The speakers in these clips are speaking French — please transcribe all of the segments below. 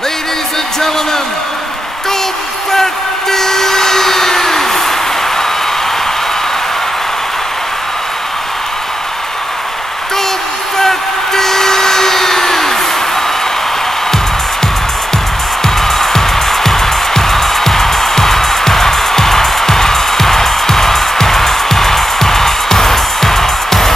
Ladies and gentlemen, confetti! Confetti!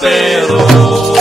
De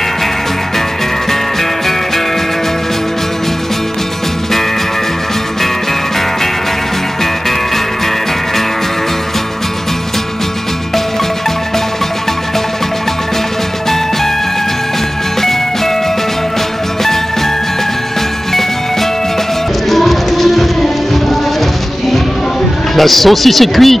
La saucisse est cuite,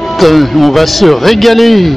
on va se régaler.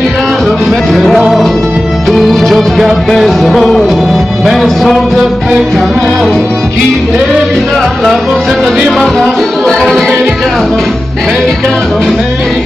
americano melhor Tu joga beisebol Mas só de pecamelo Que dele dá a boceta de maná Americano, americano, americano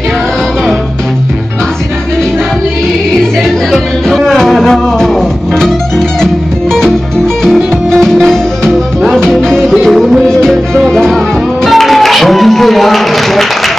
J'ai envie de dire,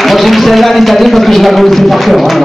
moi j'aime celle-là, l'italienne, parce que je la connaissais par cœur.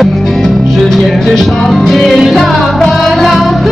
Je viens te chanter la balade,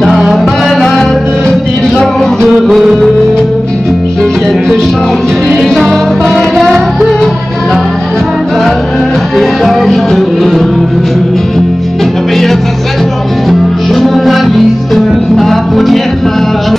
la balade des gens heureux. Je viens te chanter la balade, la balade des gens heureux. Journaliste, ma première page.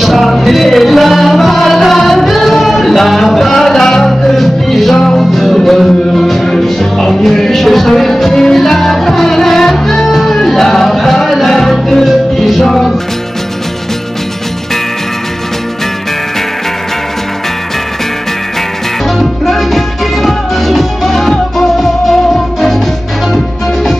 Chanter la la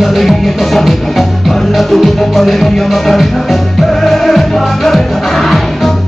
la de mi Rosalina, baila tu rumba de mi eh, Macarena,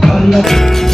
baila tu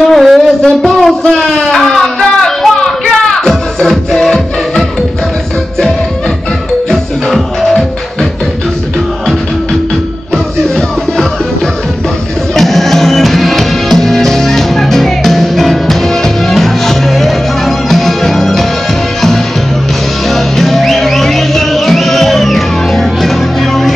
en position et c'est bon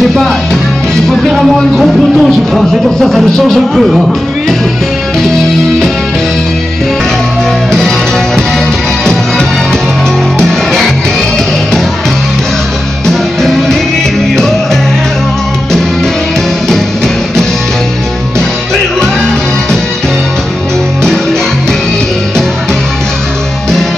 Je sais pas, je préfère avoir un gros peloton, je crois, c'est pour ça, ça me change un peu, hein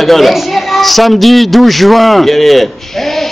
ta gueule. Samedi 12 juin, Allez.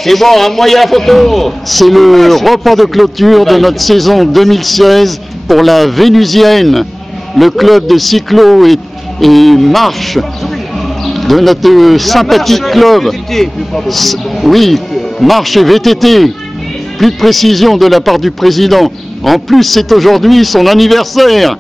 C'est bon, envoyez la photo. c'est le repas de clôture de notre saison 2016 pour la Vénusienne, le club de cyclo et, et marche de notre sympathique club. Oui, marche et VTT. Plus de précision de la part du président. En plus, c'est aujourd'hui son anniversaire.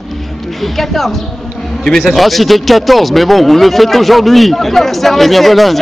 Tu mets ça sur Ah, c'était le 14, mais bon, on le fait aujourd'hui. Eh bien voilà, nous,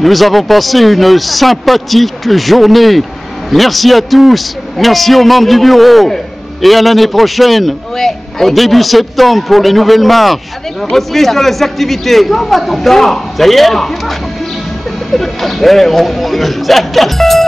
nous avons passé une sympathique journée. Merci à tous, merci aux membres du bureau. Et à l'année prochaine, au début septembre, pour les nouvelles marches. Reprise sur les activités. Ça y est on- on-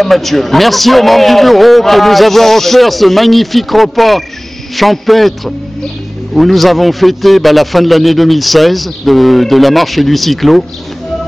à Mathieu. Merci aux membres du bureau pour nous avoir offert ce magnifique repas champêtre où nous avons fêté bah, la fin de l'année 2016 de, de la marche et du cyclo.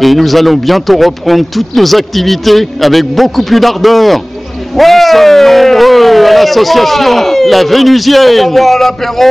Et nous allons bientôt reprendre toutes nos activités avec beaucoup plus d'ardeur. Nous sommes nombreux à l'association La Vénusienne. Au revoir l'apéro.